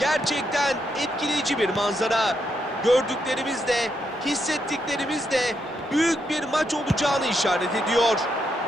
Gerçekten etkileyici bir manzara. Gördüklerimiz de, hissettiklerimiz de büyük bir maç olacağını işaret ediyor.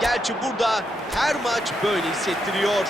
Gerçi burada her maç böyle hissettiriyor.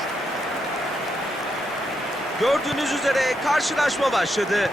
Gördüğünüz üzere karşılaşma başladı.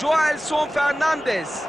Joelson Fernandez.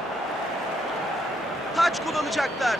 Taç kullanacaklar.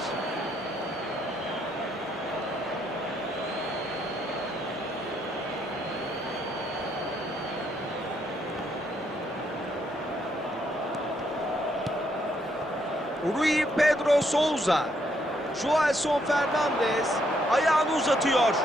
Rui Pedro Souza. Joelson Fernandez ayağını uzatıyor.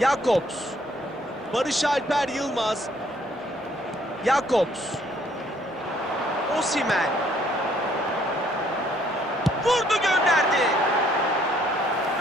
Jakobs. Barış Alper Yılmaz. Jakobs. Osimen. Vurdu gönderdi.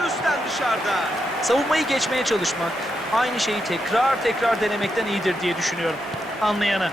Üstten dışarıda. Savunmayı geçmeye çalışmak, aynı şeyi tekrar tekrar denemekten iyidir diye düşünüyorum. Anlayana.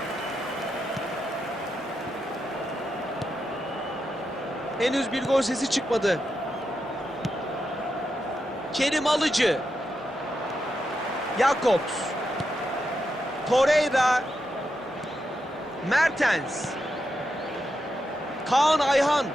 Henüz bir gol sesi çıkmadı. Kerim Alıcı. Jakobs. Torreira. Mertens. Kaan Ayhan.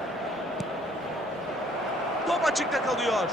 Top açıkta kalıyor.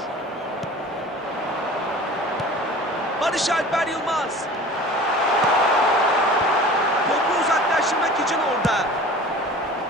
Barış Alper Yılmaz. Topu uzaklaştırmak için orada.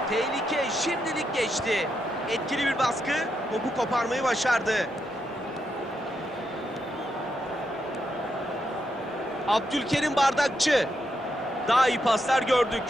Tehlike şimdilik geçti. Etkili bir baskı topu koparmayı başardı. Abdülkerim Bardakçı. Daha iyi paslar gördük.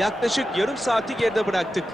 Yaklaşık yarım saati geride bıraktık.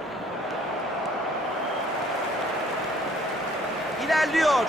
İlerliyor.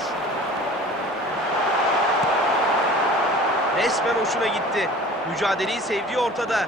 Resmen hoşuna gitti. Mücadeleyi sevdiği ortada.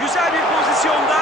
Güzel bir pozisyonda.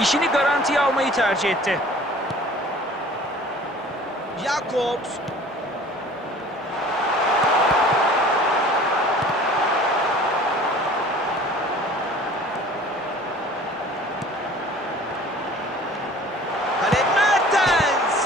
İşini garantiye almayı tercih etti. Jakobs. Kale Mertens.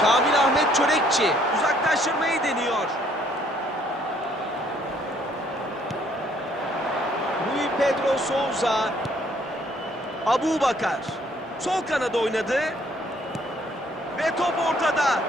Kamil Ahmet Çörekçi uzaklaştırmayı deniyor. Rui Pedro Souza. Abu Bakar. Sol kanada oynadı. Ve top ortada.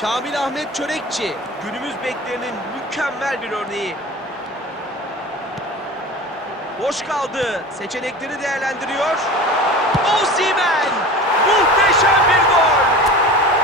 Kamil Ahmet Çörekçi günümüz beklerinin mükemmel bir örneği. Boş kaldı. Seçenekleri değerlendiriyor. Osimhen! Muhteşem bir gol!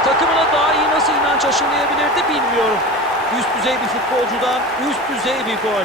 Takımına daha iyi nasıl inanç aşılayabilirdi bilmiyorum. Üst düzey bir futbolcudan üst düzey bir gol.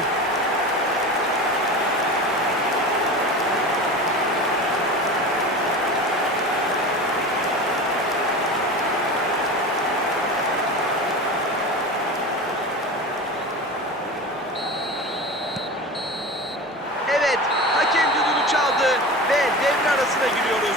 Evet, hakem düdüğünü çaldı ve devre arasına giriyoruz.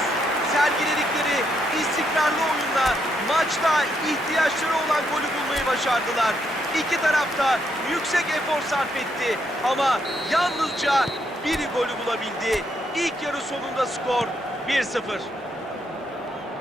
Sergiledikleri istikrarlı oyunla maçta ihtiyaçları olan golü bulmayı başardılar. İki tarafta yüksek efor sarf etti ama yalnızca biri golü bulabildi. İlk yarı sonunda skor 1-0.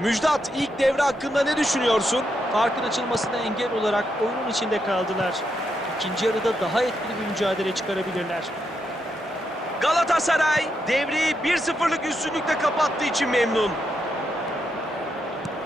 Müjdat ilk devre hakkında ne düşünüyorsun? Farkın açılmasına engel olarak oyunun içinde kaldılar. İkinci yarıda daha etkili bir mücadele çıkarabilirler. Galatasaray devreyi 1-0'lık üstünlükle kapattığı için memnun.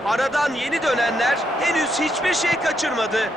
Aradan yeni dönenler henüz hiçbir şey kaçırmadı.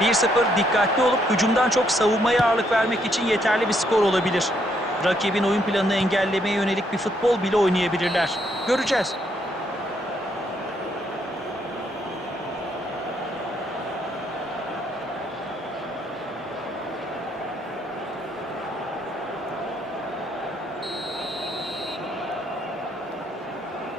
1-0 dikkatli olup hücumdan çok savunmaya ağırlık vermek için yeterli bir skor olabilir. Rakibin oyun planını engellemeye yönelik bir futbol bile oynayabilirler. Göreceğiz.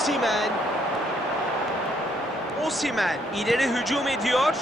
Osimen. Osimen ileri hücum ediyor.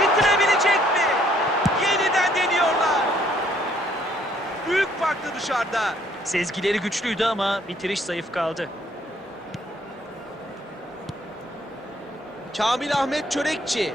Bitirebilecek mi? Yeniden deniyorlar. Büyük farklı dışarıda. Sezgileri güçlüydü ama bitiriş zayıf kaldı. Kamil Ahmet Çörekçi.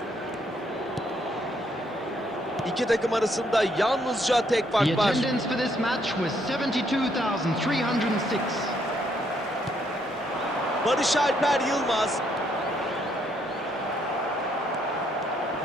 İki takım arasında yalnızca tek The fark var. Barış Alper Yılmaz.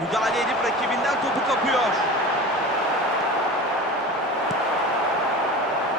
Müdahale edip rakibinden topu kapıyor.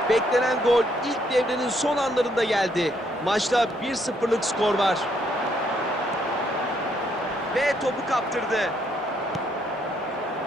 Beklenen gol ilk devrenin son anlarında geldi. Maçta 1-0'lık skor var. Ve topu kaptırdı.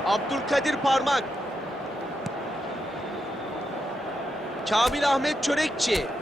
Abdülkadir Parmak. Kamil Ahmet Çörekçi.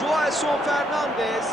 Joelson Fernandez.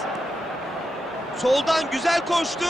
Soldan güzel koştu.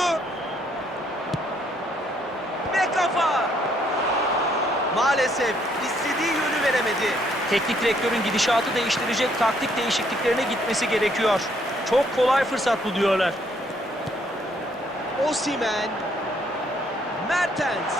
Ve kafa. Maalesef istediği yönü veremedi. Teknik direktörün gidişatı değiştirecek taktik değişikliklerine gitmesi gerekiyor. Çok kolay fırsat buluyorlar. Osimen. Mertens.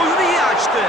Oyunu iyi açtı.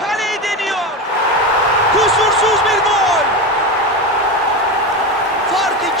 Kaleyi deniyor. Kusursuz bir gol.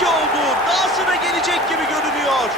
İki oldu. Daha sıra gelecek gibi görünüyor.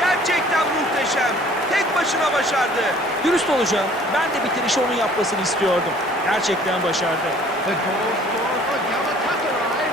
Gerçekten muhteşem. Tek başına başardı. Dürüst olacağım. Ben de bitirişi onun yapmasını istiyordum. Gerçekten başardı. The goal scorer for Galatasaray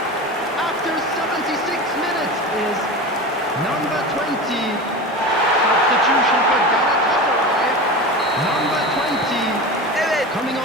after 76 minutes is number 20. Substitution for Galatasaray. Number 20. Evet, Coming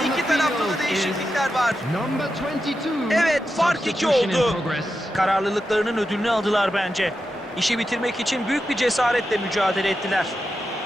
on the iki tarafta da field değişiklikler var. Number 22. Evet, fark iki Substitution in oldu. progress. Kararlılıklarının ödülünü aldılar bence. İşi bitirmek için büyük bir cesaretle mücadele ettiler.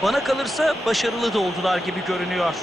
Bana kalırsa başarılı da oldular gibi görünüyor.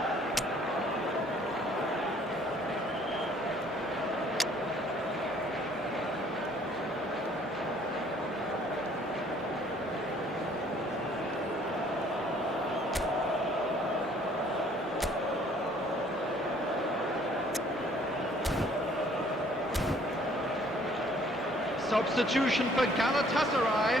Substitution for Galatasaray.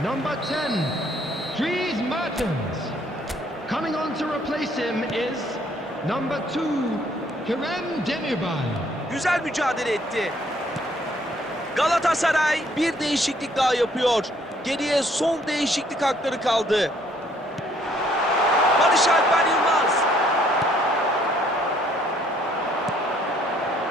Number 10, Dries Mertens. Coming on to replace him is number 2, Kerem Demirbay. Güzel mücadele etti. Galatasaray bir değişiklik daha yapıyor. Geriye son değişiklik hakları kaldı. Barış Alper Yılmaz.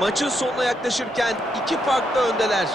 Maçın sonuna yaklaşırken iki farklı öndeler.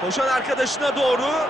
Koşan arkadaşına doğru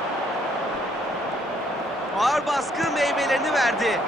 ağır baskı meyvelerini verdi.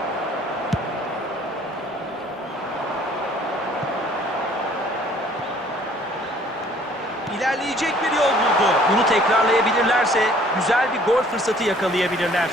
İlerleyecek bir yol buldu. Bunu tekrarlayabilirlerse güzel bir gol fırsatı yakalayabilirler.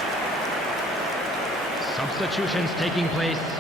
Substitutions taking place.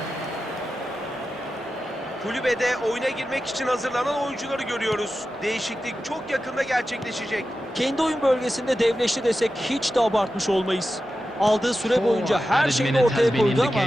Kulübede oyuna girmek için hazırlanan oyuncuları görüyoruz. Değişiklik çok yakında gerçekleşecek. Kendi oyun bölgesinde devleşti desek hiç de abartmış olmayız. Aldığı süre boyunca her şeyini ortaya koydu ama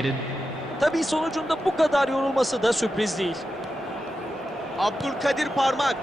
tabii sonucunda bu kadar yorulması da sürpriz değil. Abdülkadir Parmak.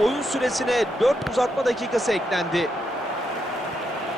oyun süresine 4 uzatma dakikası eklendi.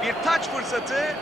Bir taç fırsatı.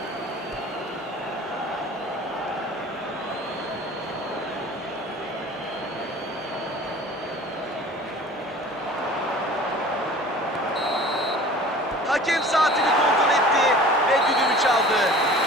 Hakem saatini kontrol etti ve düdüğünü çaldı.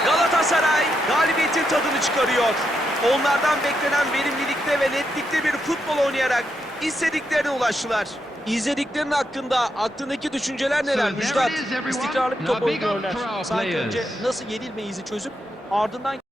Galatasaray galibiyetin tadını çıkarıyor. Onlardan beklenen verimlilikte ve netlikte bir futbol oynayarak istediklerine ulaştılar. İzlediklerinin hakkında aklındaki düşünceler neler Müjdat? İstikrarlı bir top oynuyorlar. Sanki önce nasıl yenilmeyiz'i çözüp ardından